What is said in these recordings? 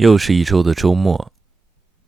又是一周的周末，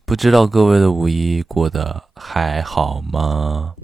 不知道各位的五一过得还好吗？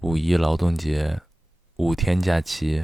五一劳动节，五天假期，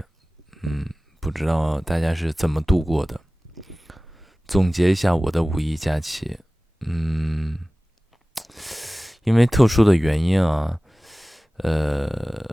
嗯，不知道大家是怎么度过的？总结一下我的五一假期，嗯，因为特殊的原因啊，呃，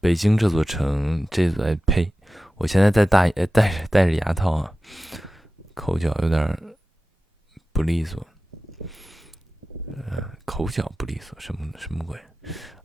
北京这座城，这座呸，我现在在大戴着戴着牙套啊。口角有点不利索，呃，口角不利索，什么什么鬼？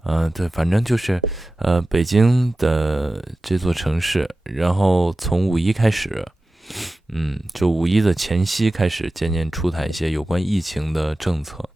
嗯，对，反正就是呃，北京的这座城市，然后从五一开始，嗯，就五一的前夕开始，渐渐出台一些有关疫情的政策，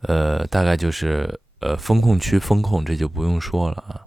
呃，大概就是呃，风控区风控，这就不用说了啊，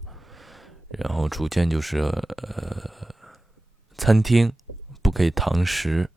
然后逐渐就是呃，餐厅。可以堂食，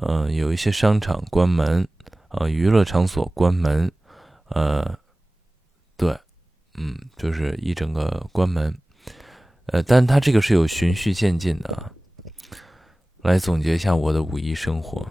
嗯，有一些商场关门，呃，娱乐场所关门，呃，对，嗯，就是一整个关门，呃，但它这个是有循序渐进的啊。来总结一下我的五一生活，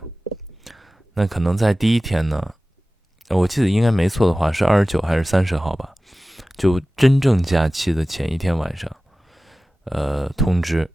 那可能在第一天呢，我记得应该没错的话是二十九还是三十号吧，就真正假期的前一天晚上，呃，通知。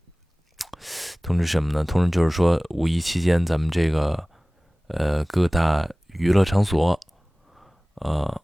通知什么呢？通知就是说，五一期间咱们这个，呃，各大娱乐场所，呃，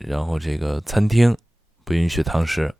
然后这个餐厅不允许堂食，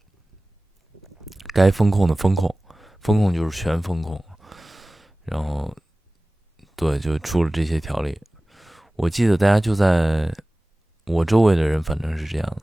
该风控的风控，风控就是全风控，然后，对，就出了这些条例。我记得大家就在我周围的人，反正是这样的，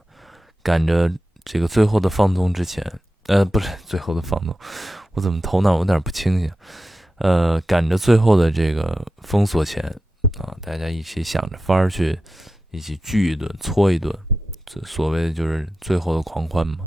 赶着这个最后的放纵之前。呃，不是最后的放纵，我怎么头脑有点不清醒？呃，赶着最后的这个封锁前啊，大家一起想着法儿去一起聚一顿、搓一顿，所所谓的就是最后的狂欢嘛。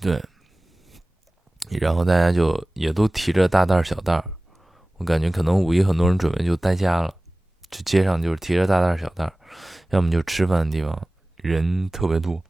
对，然后大家就也都提着大袋小袋我感觉可能五一很多人准备就待家了，就街上就是提着大袋小袋要么就吃饭的地方人特别多。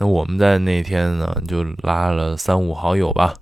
那我们在那天呢，就拉了三五好友吧，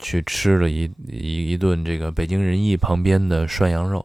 去吃了一一一顿这个北京人艺旁边的涮羊肉，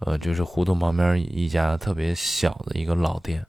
呃，就是胡同旁边一家特别小的一个老店。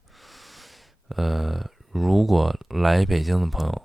呃，如果来北京的朋友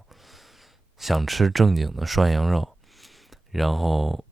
想吃正经的涮羊肉，然后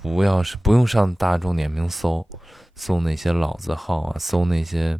不要是不用上大众点评搜搜那些老字号啊，搜那些。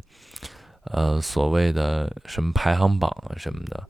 呃，所谓的什么排行榜啊什么的，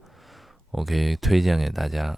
我可以推荐给大家，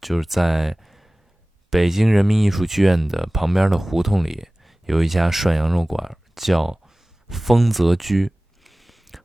就是在北京人民艺术剧院的旁边的胡同里，有一家涮羊肉馆，叫丰泽居。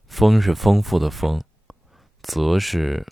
丰是丰富的丰，泽是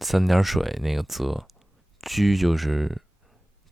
三点水那个泽，居就是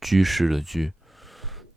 居士的居。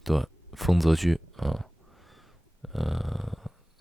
对，丰泽居，嗯，呃。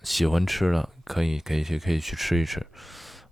喜欢吃的可以可以去可以去吃一吃，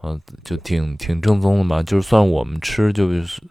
嗯，就挺挺正宗的嘛。就是算我们吃，就是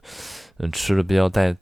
嗯吃的比较带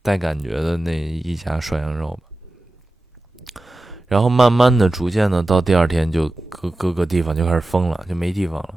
带感觉的那一家涮羊肉吧。然后慢慢的、逐渐的，到第二天就各各个地方就开始封了，就没地方了，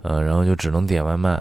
嗯，然后就只能点外卖，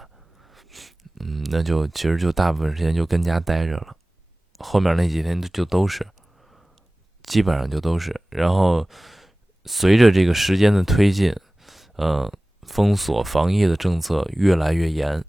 嗯，那就其实就大部分时间就跟家待着了。后面那几天就都是，基本上就都是，然后。随着这个时间的推进，嗯，封锁防疫的政策越来越严，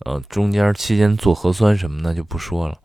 呃，中间期间做核酸什么的就不说了，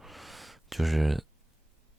就是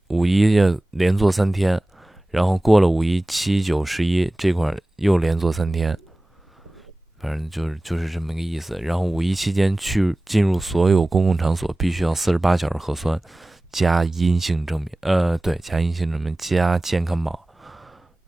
五一要连做三天，然后过了五一七九十一这块又连做三天，反正就是就是这么个意思。然后五一期间去进入所有公共场所必须要四十八小时核酸加阴性证明，呃，对，加阴性证明加健康宝。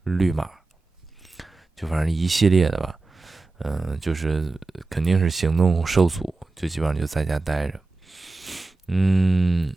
绿码，就反正一系列的吧，嗯，就是肯定是行动受阻，就基本上就在家待着，嗯，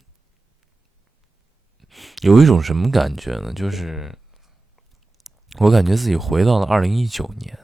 有一种什么感觉呢？就是我感觉自己回到了二零一九年，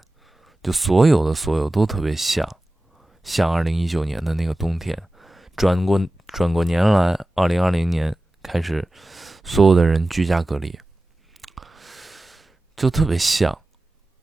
就所有的所有都特别像，像二零一九年的那个冬天，转过转过年来，二零二零年开始，所有的人居家隔离。就特别像，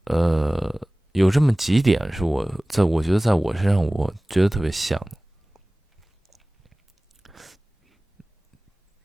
呃，有这么几点是我在我觉得在我身上，我觉得特别像。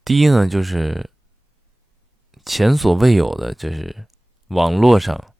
第一呢，就是前所未有的，就是网络上，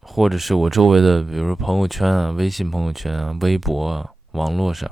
或者是我周围的，比如说朋友圈啊、微信朋友圈啊、微博啊，网络上，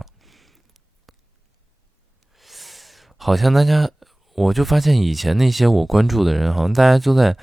好像大家，我就发现以前那些我关注的人，好像大家都在。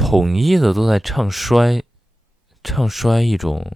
统一的都在唱衰，唱衰一种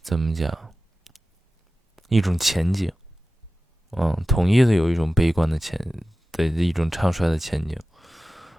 怎么讲？一种前景，嗯，统一的有一种悲观的前的一种唱衰的前景，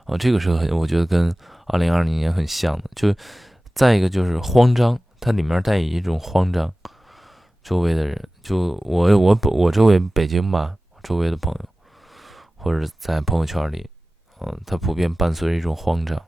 啊，这个是很我觉得跟二零二零年很像的。就再一个就是慌张，它里面带一种慌张，周围的人，就我我我周围北京吧，周围的朋友，或者在朋友圈里。嗯，它普遍伴随着一种慌张，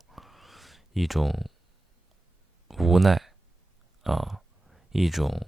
一种无奈，啊，一种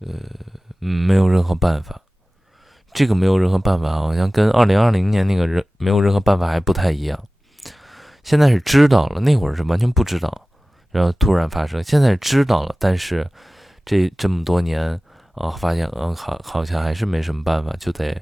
呃，没有任何办法。这个没有任何办法，好像跟二零二零年那个人没有任何办法还不太一样。现在是知道了，那会儿是完全不知道，然后突然发生。现在知道了，但是这这么多年啊，发现嗯，好，好像还是没什么办法，就得。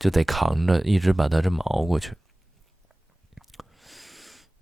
就得扛着，一直把它这么熬过去。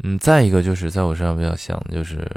嗯，再一个就是在我身上比较想的，就是，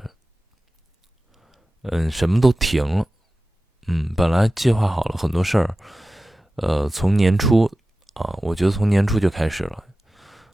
嗯，什么都停了。嗯，本来计划好了很多事儿，呃，从年初啊，我觉得从年初就开始了。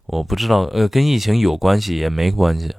我不知道，呃，跟疫情有关系也没关系。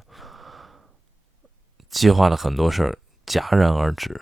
计划了很多事儿戛然而止。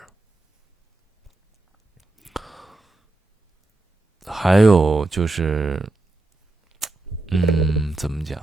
还有就是，嗯，怎么讲？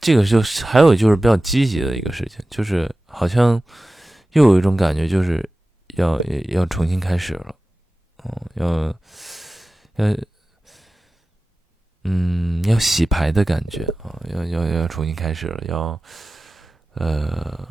这个就是还有就是比较积极的一个事情，就是好像又有一种感觉，就是要要重新开始了，嗯，要要嗯要洗牌的感觉啊，要要要重新开始了，要呃，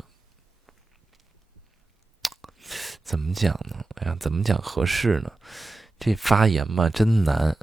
怎么讲呢？哎呀，怎么讲合适呢？这发言嘛，真难。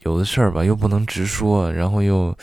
有的事儿吧，又不能直说，然后又，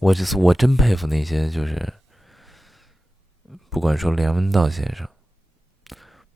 我就是我真佩服那些，就是不管说梁文道先生，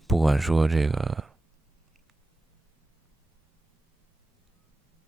不管说这个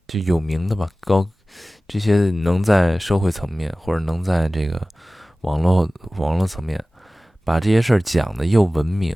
就有名的吧，高这些能在社会层面或者能在这个网络网络层面把这些事儿讲的又文明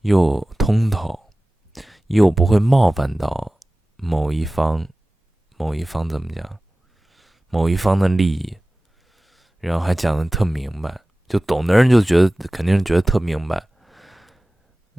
又通透。又不会冒犯到某一方，某一方怎么讲？某一方的利益，然后还讲的特明白，就懂的人就觉得肯定觉得特明白。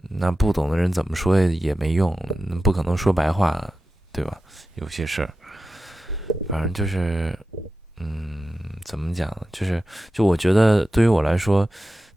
那不懂的人怎么说也没用，不可能说白话，对吧？有些事儿，反正就是，嗯，怎么讲？就是，就我觉得对于我来说，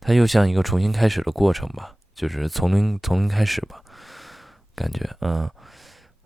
它又像一个重新开始的过程吧，就是从零从零开始吧。感觉，嗯，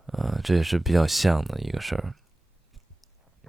呃，这也是比较像的一个事儿，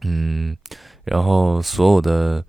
嗯，然后所有的，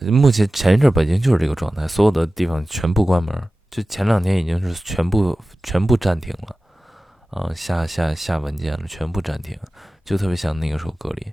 目前前一阵北京就是这个状态，所有的地方全部关门，就前两天已经是全部全部暂停了，啊，下下下文件了，全部暂停，就特别像那个时候隔离，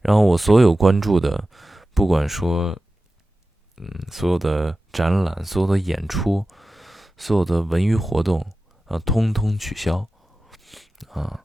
然后我所有关注的，不管说，嗯，所有的展览，所有的演出。所有的文娱活动啊，通通取消，啊，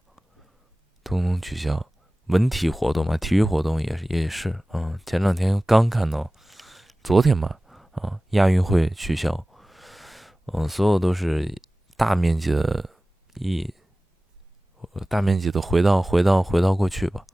通通取消。文体活动嘛，体育活动也是也是啊。前两天刚看到，昨天嘛，啊，亚运会取消，嗯，所有都是大面积的，一大面积的回到回到回到过去吧。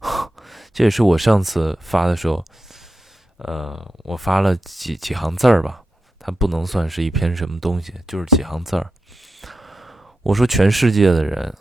这也是我上次发的时候，呃，我发了几几行字儿吧。它不能算是一篇什么东西，就是几行字儿。我说全世界的人，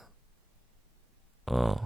嗯，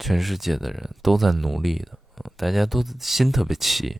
全世界的人都在努力的，大家都心特别齐，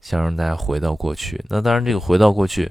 想让大家回到过去。那当然，这个回到过去，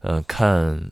嗯，看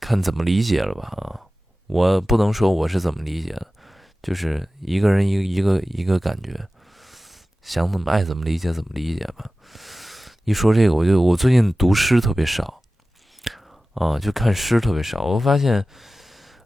看怎么理解了吧啊。我不能说我是怎么理解的，就是一个人一个一个一个感觉，想怎么爱怎么理解怎么理解吧。一说这个，我就我最近读诗特别少，啊，就看诗特别少。我发现，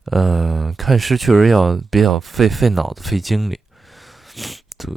嗯，看诗确实要比较费费脑子、费精力。就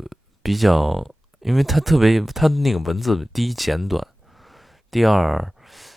比较，因为他特别，他的那个文字第一简短，第二，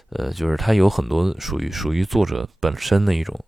呃，就是他有很多属于属于作者本身的一种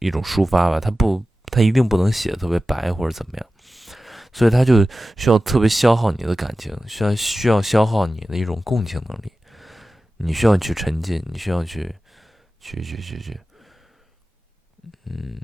一种抒发吧，他不，他一定不能写特别白或者怎么样，所以他就需要特别消耗你的感情，需要需要消耗你的一种共情能力，你需要去沉浸，你需要去去去去去，嗯。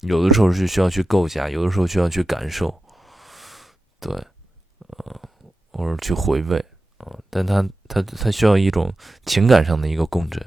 有的时候是需要去构架，有的时候需要去感受，对，嗯，或者去回味，啊，但他他他需要一种情感上的一个共振，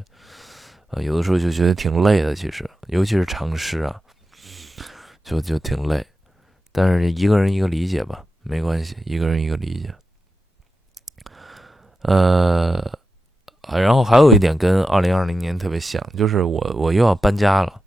啊，有的时候就觉得挺累的，其实，尤其是长诗啊，就就挺累，但是一个人一个理解吧，没关系，一个人一个理解，呃，然后还有一点跟二零二零年特别像，就是我我又要搬家了。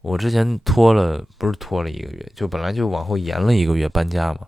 我之前拖了，不是拖了一个月，就本来就往后延了一个月搬家嘛。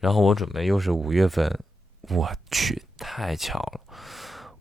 然后我准备又是五月份，我去，太巧了！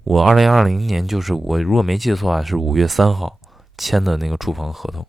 我二零二零年就是我如果没记错啊，是五月三号签的那个住房合同。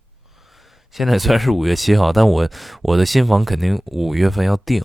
现在虽然是五月七号，但我我的新房肯定五月份要定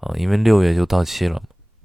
啊，因为六月就到期了，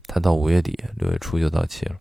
它到五月底六月初就到期了，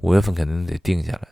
五月份肯定得定下来。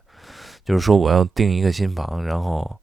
就是说我要定一个新房，然后。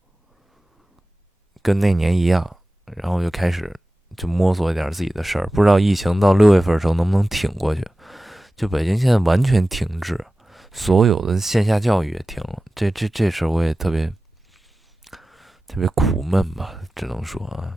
跟那年一样，然后就开始就摸索一点自己的事儿，不知道疫情到六月份的时候能不能挺过去。就北京现在完全停滞，所有的线下教育也停了，这这这事儿我也特别特别苦闷吧，只能说啊，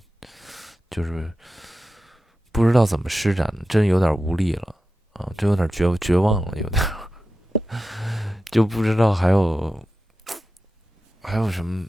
就是不知道怎么施展，真有点无力了啊，真有点绝绝望了，有点 就不知道还有还有什么。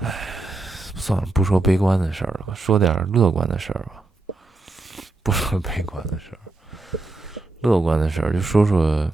唉，算了，不说悲观的事儿了，说点乐观的事儿吧。不说悲观的事儿，乐观的事儿就说说。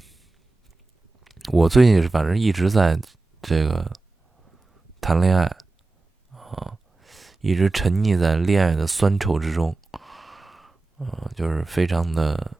我最近反正一直在这个谈恋爱啊，一直沉溺在恋爱的酸臭之中啊，就是非常的，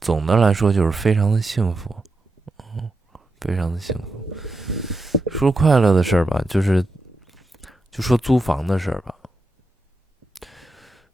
总的来说就是非常的幸福，嗯，非常的幸福。说快乐的事儿吧，就是。就说租房的事儿吧，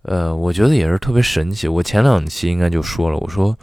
呃，我觉得也是特别神奇。我前两期应该就说了，我说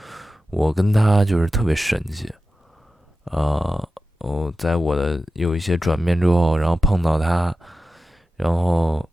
我跟他就是特别神奇，啊，哦在我的有一些转变之后，然后碰到他，然后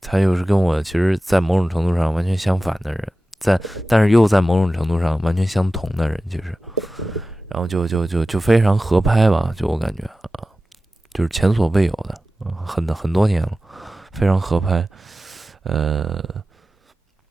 他又是跟我其实，在某种程度上完全相反的人，在但是又在某种程度上完全相同的人，其实，然后就就就就非常合拍吧，就我感觉啊，就是前所未有的。很很多年了，非常合拍，呃，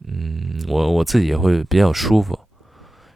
嗯，我我自己也会比较舒服。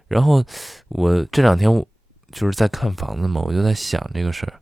然后我这两天我就是在看房子嘛，我就在想这个事儿。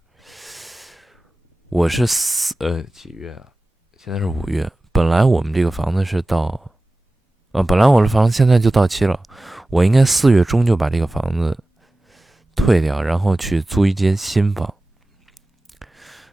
我是四呃几月啊？现在是五月。本来我们这个房子是到，啊，本来我的房子现在就到期了，我应该四月中就把这个房子退掉，然后去租一间新房。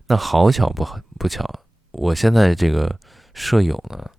那好巧不不巧，我现在这个舍友呢，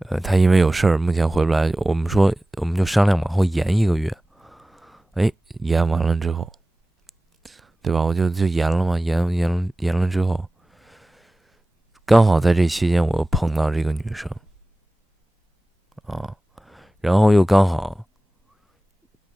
呃，他因为有事儿，目前回不来。我们说，我们就商量往后延一个月。延完了之后，对吧？我就就延了嘛，延延延了之后，刚好在这期间，我又碰到这个女生，啊，然后又刚好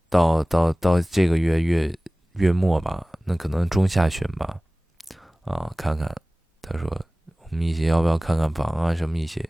到到到这个月月月末吧。那可能中下旬吧，啊，看看，他说我们一起要不要看看房啊？什么一起，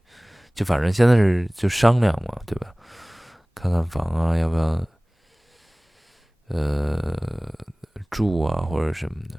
就反正现在是就商量嘛，对吧？看看房啊，要不要，呃，住啊或者什么的。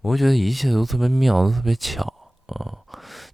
我觉得一切都特别妙，都特别巧啊，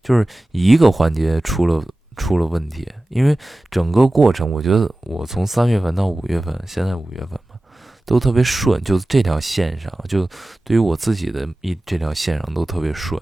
就是一个环节出了出了问题，因为整个过程，我觉得我从三月份到五月份，现在五月份嘛。都特别顺，就这条线上，就对于我自己的一这条线上都特别顺。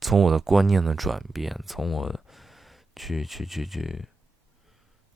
从我的观念的转变，从我去去去去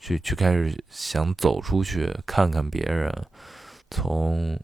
去去开始想走出去看看别人，从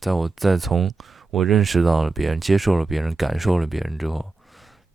在我再从我认识到了别人，接受了别人，感受了别人之后，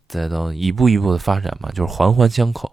再到一步一步的发展嘛，就是环环相扣。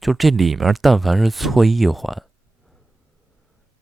就这里面，但凡是错一环。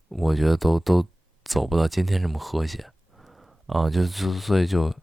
我觉得都都走不到今天这么和谐，啊，就就所以就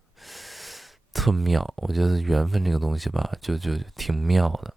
特妙。我觉得缘分这个东西吧，就就挺妙的。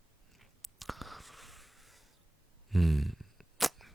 嗯，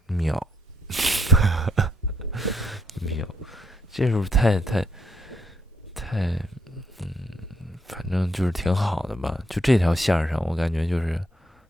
妙，妙，这是不是太太太？嗯，反正就是挺好的吧。就这条线上，我感觉就是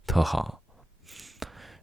特好。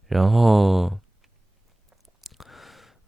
然后。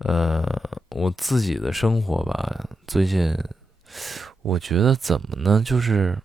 呃，我自己的生活吧，最近我觉得怎么呢？就是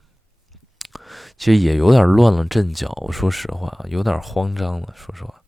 其实也有点乱了阵脚。我说实话，有点慌张了。说实话，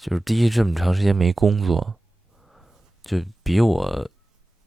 就是第一这么长时间没工作，就比我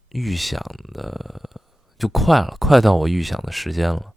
预想的就快了，快到我预想的时间了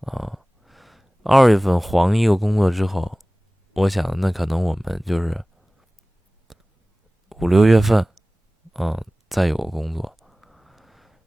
啊！二月份黄一个工作之后，我想那可能我们就是。五六月份，嗯，再有个工作，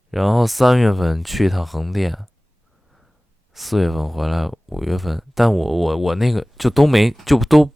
然后三月份去一趟横店，四月份回来，五月份，但我我我那个就都没就都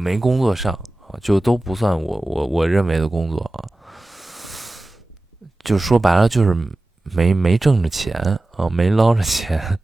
没工作上啊，就都不算我我我认为的工作啊，就说白了就是没没挣着钱啊，没捞着钱，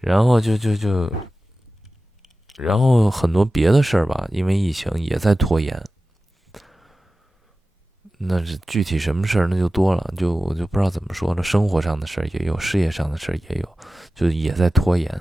然后就就就，然后很多别的事儿吧，因为疫情也在拖延。那是具体什么事儿，那就多了，就我就不知道怎么说了。生活上的事儿也有，事业上的事儿也有，就也在拖延。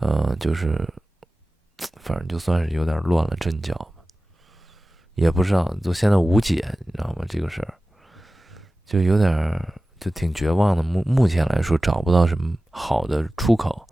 嗯，就是，反正就算是有点乱了阵脚吧，也不知道，就现在无解，你知道吗？这个事儿，就有点就挺绝望的。目目前来说，找不到什么好的出口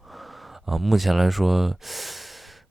啊。目前来说，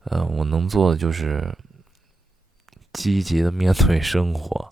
嗯，我能做的就是积极的面对生活。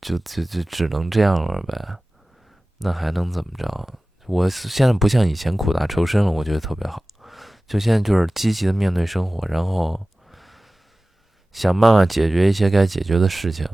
就就就只能这样了呗，那还能怎么着？我现在不像以前苦大仇深了，我觉得特别好。就现在就是积极的面对生活，然后想办法解决一些该解决的事情，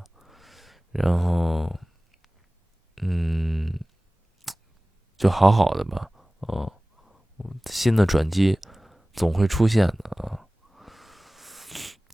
然后嗯，就好好的吧。嗯，新的转机总会出现的啊。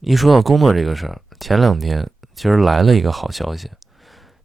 一说到工作这个事儿，前两天其实来了一个好消息。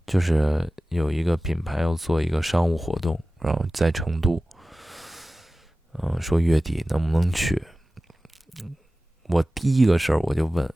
就是有一个品牌要做一个商务活动，然后在成都，嗯，说月底能不能去？我第一个事儿我就问，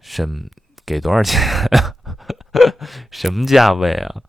什给多少钱？什么价位啊？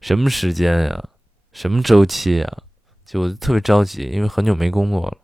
什么时间呀？什么周期呀？就特别着急，因为很久没工作了。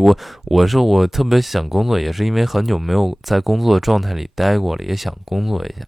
我我说我特别想工作，也是因为很久没有在工作状态里待过了，也想工作一下。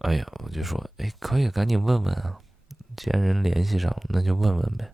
哎呀，我就说，哎，可以赶紧问问啊！既然人联系上了，那就问问呗，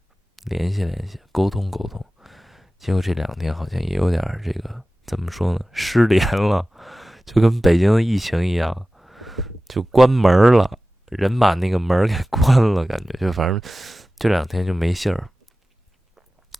联系联系，沟通沟通。结果这两天好像也有点这个，怎么说呢？失联了，就跟北京的疫情一样，就关门了，人把那个门给关了，感觉就反正这两天就没信儿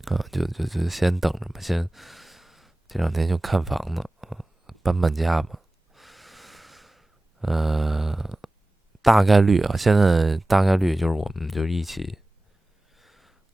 啊，就就就先等着吧，先这两天就看房子啊，搬搬家吧。呃，大概率啊，现在大概率就是我们就一起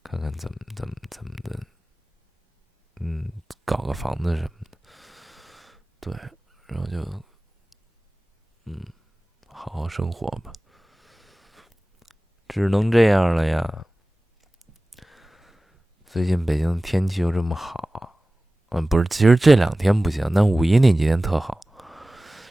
看看怎么怎么怎么的，嗯，搞个房子什么的，对，然后就嗯，好好生活吧，只能这样了呀。最近北京天气又这么好，嗯，不是，其实这两天不行，但五一那几天特好。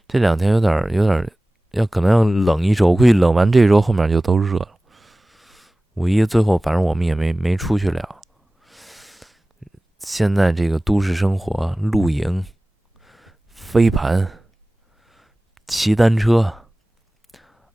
这两天有点有点要可能要冷一周，估计冷完这周后面就都热了。五一最后反正我们也没没出去了。现在这个都市生活，露营、飞盘、骑单车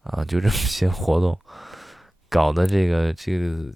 啊，就这么些活动，搞的这个这个，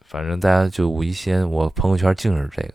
反正大家就五一先，我朋友圈净是这个，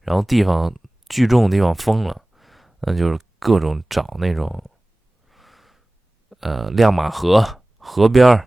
然后地方聚众的地方封了，那就是。各种找那种，呃，亮马河河边、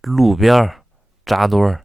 路边儿扎堆儿，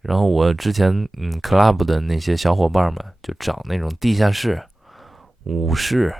然后我之前嗯，club 的那些小伙伴们就找那种地下室、舞室，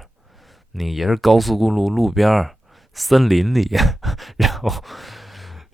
那也是高速公路路边儿、森林里，然后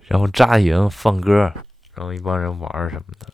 然后扎营放歌，然后一帮人玩什么的，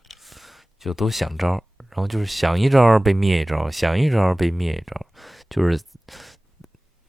就都想招，然后就是想一招被灭一招，想一招被灭一招，就是。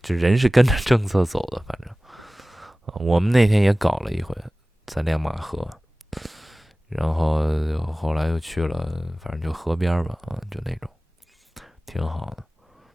就人是跟着政策走的，反正，我们那天也搞了一回，在亮马河，然后后来又去了，反正就河边吧，啊，就那种，挺好的，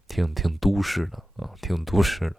挺挺都市的啊，挺都市的。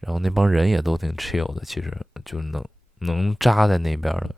然后那帮人也都挺 chill 的，其实就能能扎在那边的，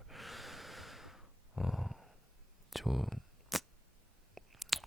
啊，就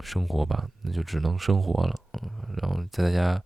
生活吧，那就只能生活了，嗯，然后在家。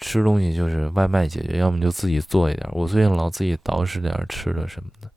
吃东西就是外卖解决，要么就自己做一点。我最近老自己捯饬点吃的什么的，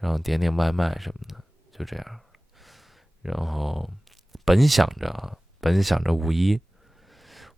然后点点外卖什么的，就这样。然后本想着啊，本想着五一，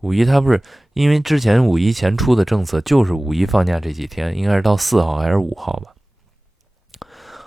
五一他不是因为之前五一前出的政策就是五一放假这几天，应该是到四号还是五号吧。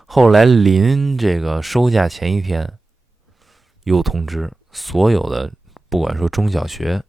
后来临这个收假前一天，又通知所有的，不管说中小学。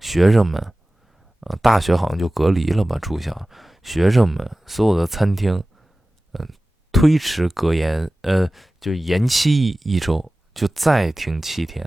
学生们，呃，大学好像就隔离了吧？住校，学生们所有的餐厅，推迟隔延，呃，就延期一周，就再停七天。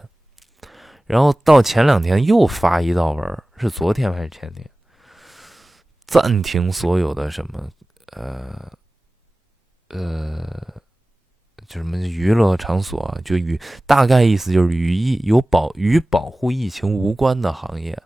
然后到前两天又发一道文，是昨天还是前天？暂停所有的什么，呃，呃，就什么娱乐场所，就与大概意思就是与疫有保与保护疫情无关的行业。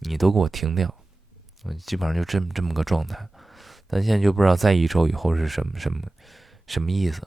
你都给我停掉，基本上就这么这么个状态。但现在就不知道再一周以后是什么什么什么意思。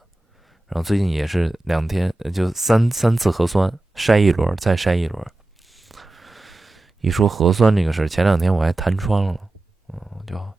然后最近也是两天，就三三次核酸筛一轮，再筛一轮。一说核酸这个事儿，前两天我还弹窗了，嗯，就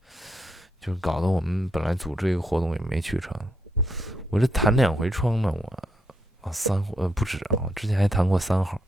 就搞得我们本来组织一个活动也没去成。我这弹两回窗呢，我啊三呃不止啊，之前还弹过三号。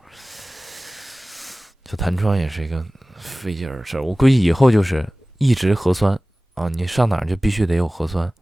就弹窗也是一个费劲儿的事儿，我估计以后就是一直核酸啊，你上哪儿就必须得有核酸，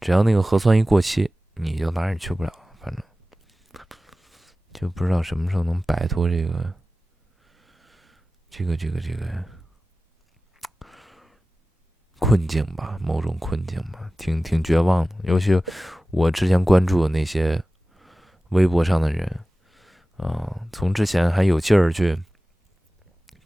只要那个核酸一过期，你就哪儿也去不了，反正就不知道什么时候能摆脱这个这个这个这个困境吧，某种困境吧，挺挺绝望的。尤其我之前关注的那些微博上的人啊，从之前还有劲儿去。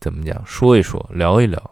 怎么讲？说一说，聊一聊。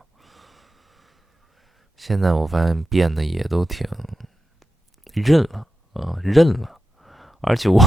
现在我发现变得也都挺认了啊，认了。而且我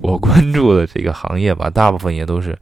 我关注的这个行业吧，大部分也都是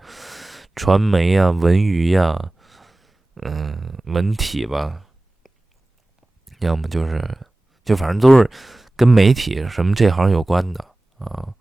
传媒呀、文娱呀、嗯、文体吧，要么就是就反正都是跟媒体什么这行有关的啊。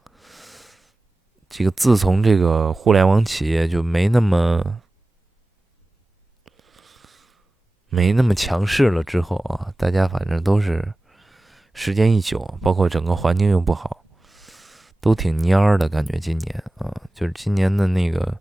这个自从这个互联网企业就没那么。没那么强势了之后啊，大家反正都是时间一久，包括整个环境又不好，都挺蔫儿的感觉。今年啊，就是今年的那个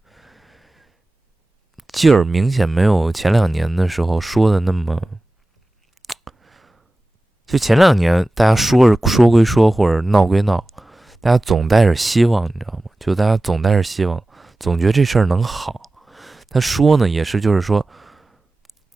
劲儿明显没有前两年的时候说的那么。就前两年大家说说归说，或者闹归闹，大家总带着希望，你知道吗？就大家总带着希望，总觉得这事儿能好。他说呢，也是就是说。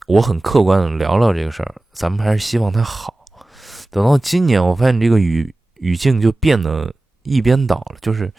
我很客观的聊聊这个事儿，咱们还是希望它好。等到今年，我发现这个语语境就变得一边倒了，就是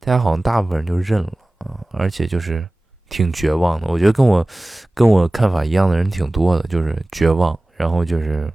大家好像大部分人就认了啊，而且就是挺绝望的。我觉得跟我跟我看法一样的人挺多的，就是绝望，然后就是，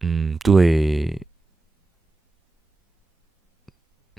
嗯，对，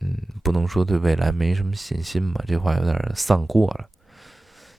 嗯，不能说对未来没什么信心吧，这话有点丧过了。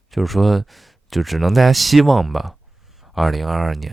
就是说，就只能大家希望吧。二零二二年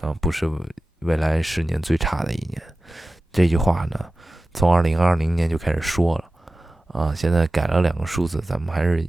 啊，不是未来十年最差的一年。这句话呢，从二零二零年就开始说了啊。现在改了两个数字，咱们还是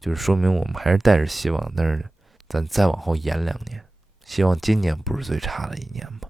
就是说明我们还是带着希望。但是咱再往后延两年，希望今年不是最差的一年吧？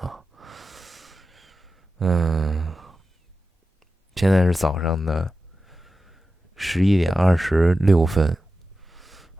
啊，嗯，现在是早上的十一点二十六分。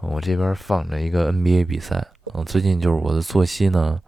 我这边放着一个 NBA 比赛，嗯，最近就是我的作息呢，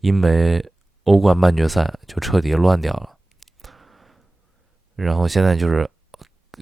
因为欧冠半决赛就彻底乱掉了。然后现在就是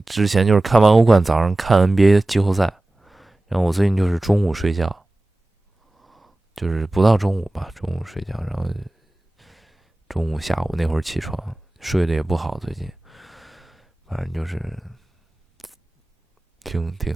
之前就是看完欧冠，早上看 NBA 季后赛，然后我最近就是中午睡觉，就是不到中午吧，中午睡觉，然后中午下午那会儿起床，睡得也不好，最近，反正就是挺挺。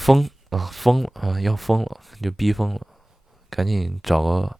疯啊，疯了啊，要疯了，就逼疯了，赶紧找个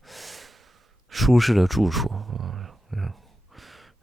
舒适的住处啊，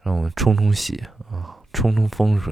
让我冲冲喜啊，冲冲风水。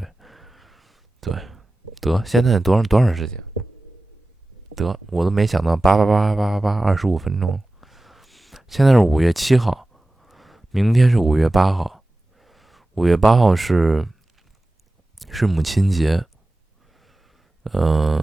对，得，现在多少多长时间？得，我都没想到，八八八八八八，二十五分钟。现在是五月七号，明天是五月八号。五月八号是是母亲节。呃，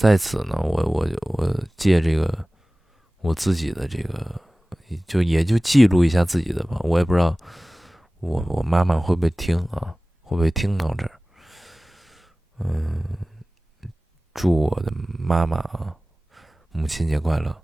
在此呢，我我我借这个我自己的这个，就也就记录一下自己的吧。我也不知道我我妈妈会不会听啊，会不会听到这儿？嗯。祝我的妈妈啊，母亲节快乐！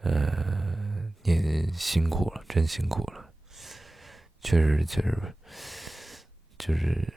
呃，您辛苦了，真辛苦了，确实确实，就是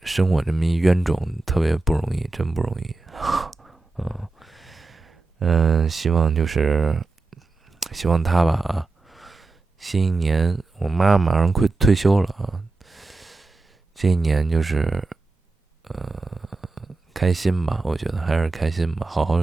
生我这么一冤种，特别不容易，真不容易。嗯嗯，希望就是希望他吧啊，新一年我妈马上快退休了啊，这一年就是呃。开心吧，我觉得还是开心吧，好好，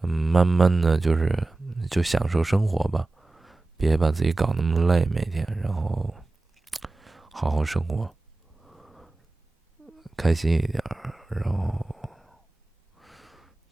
嗯，慢慢的就是就享受生活吧，别把自己搞那么累，每天，然后好好生活，开心一点，然后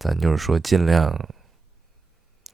咱就是说尽量，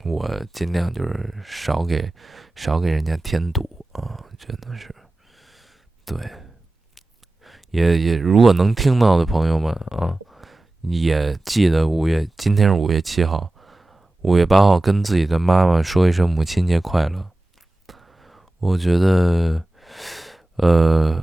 我尽量就是少给少给人家添堵啊，真的是，对，也也如果能听到的朋友们啊。也记得五月，今天是五月七号，五月八号跟自己的妈妈说一声母亲节快乐。我觉得，呃，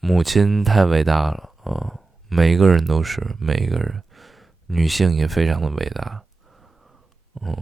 母亲太伟大了啊！每一个人都是，每一个人，女性也非常的伟大。嗯，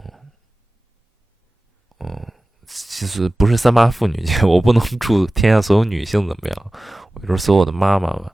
嗯，其实不是三八妇女节，我不能祝天下所有女性怎么样，我就说所有的妈妈吧。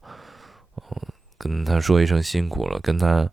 嗯。跟他说一声辛苦了，跟他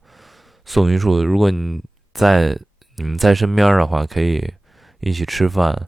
送一束。如果你在你们在身边的话，可以一起吃饭，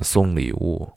送礼物，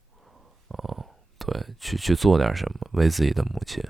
哦，对，去去做点什么，为自己的母亲，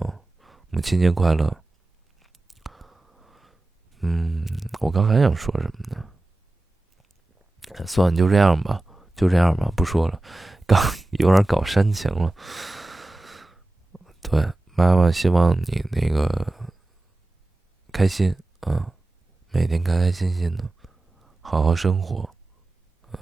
嗯，母亲节快乐。嗯，我刚还想说什么呢？算了，就这样吧，就这样吧，不说了。刚有点搞煽情了，对。妈妈希望你那个开心啊，每天开开心心的，好好生活，嗯，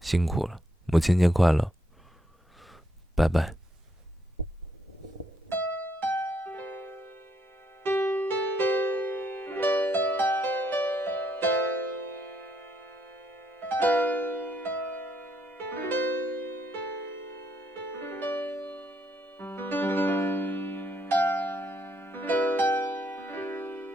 辛苦了，母亲节快乐，拜拜。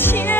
千。